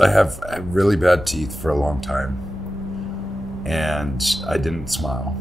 I have really bad teeth for a long time, and I didn't smile.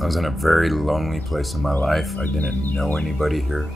I was in a very lonely place in my life. I didn't know anybody here.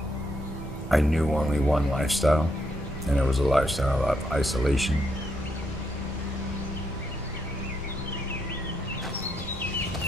I knew only one lifestyle, and it was a lifestyle of isolation.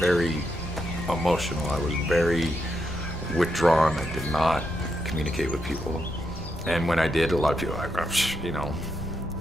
Very emotional. I was very withdrawn. I did not communicate with people. And when I did, a lot of people were like, you know,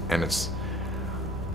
and it's,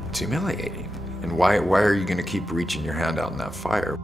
it's humiliating. And why, why are you going to keep reaching your hand out in that fire?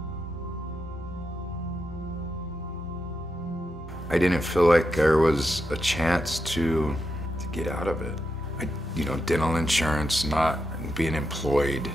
I didn't feel like there was a chance to, to get out of it. I, you know, dental insurance, not being employed.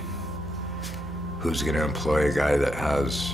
Who's going to employ a guy that has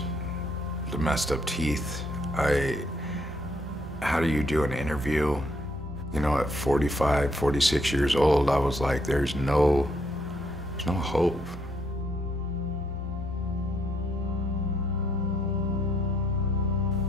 the messed up teeth? I, how do you do an interview? You know, at 45, 46 years old, I was like, there's no, there's no hope.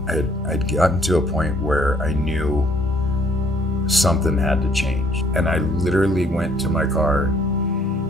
I'd, I'd gotten to a point where I knew something had to change. And I literally went to my car,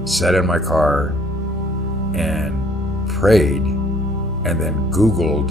sat in my car, and prayed, and then Googled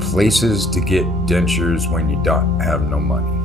places to get dentures when you don't have no money.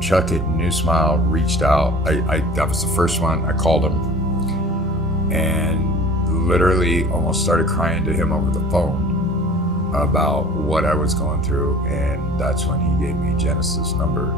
Chuck at New Smile reached out. I, I that was the first one. I called him and literally almost started crying to him over the phone about what I was going through, and that's when he gave me Genesis number.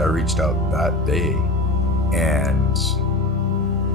I reached out that day and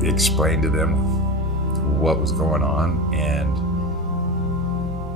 explained to them what was going on and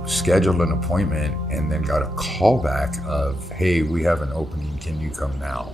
scheduled an appointment and then got a call back of, hey, we have an opening, can you come now?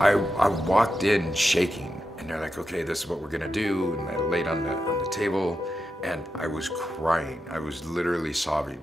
I, I walked in shaking and they're like, okay, this is what we're gonna do. And I laid on the, on the table and I was crying. I was literally sobbing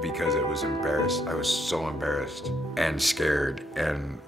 because it was embarrassed. I was so embarrassed and scared. And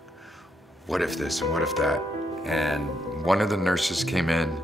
what if this and what if that? And one of the nurses came in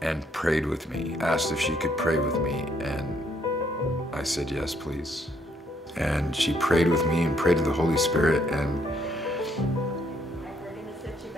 and prayed with me, asked if she could pray with me. And I said, yes, please. And she prayed with me and prayed to the Holy Spirit and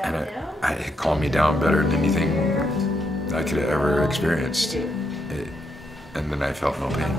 and it, calmed me down better than anything I could have ever experienced. It, and then I felt no pain.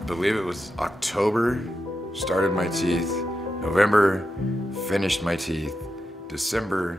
I believe it was October, started my teeth, November, finished my teeth, December,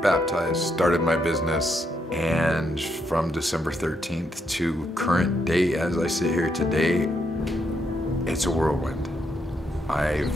baptized, started my business, and from December 13th to current day as I sit here today, it's a whirlwind. I've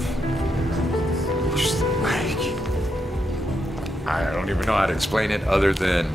just like, I don't even know how to explain it other than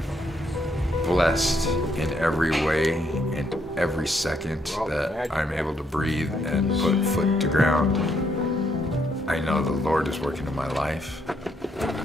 blessed in every way, in every second that I'm able to breathe and put foot to ground. I know the Lord is working in my life.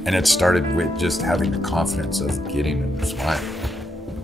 And it started with just having the confidence of getting a smile.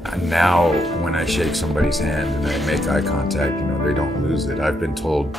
And now, when I shake somebody's hand and I make eye contact, you know, they don't lose it. I've been told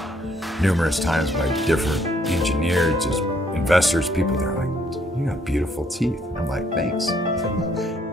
numerous times by different engineers, just investors, people, they're like, you got beautiful teeth. I'm like, thanks.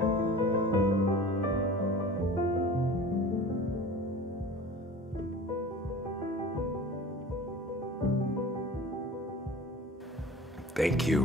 Thank you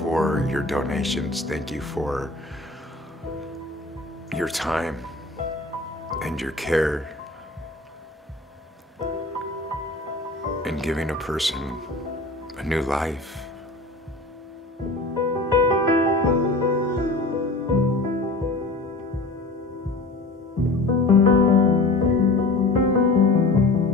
for your donations. Thank you for your time and your care in giving a person a new life.